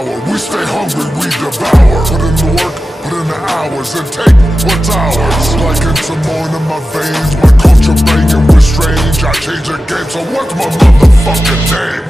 power. We stay hungry, we devour. Put in the work, put in the hours, and take what's ours. Like it's a morning in my veins, my culture banging, we're strange. I change the game, so what's my motherfucking name?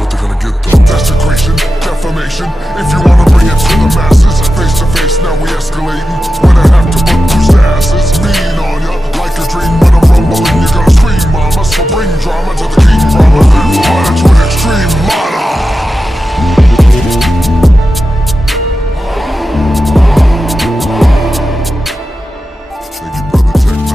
What they gonna get though? Desecration, defamation. If you wanna bring it to the masses, face to face, now we escalating.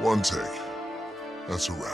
One take. That's a wrap.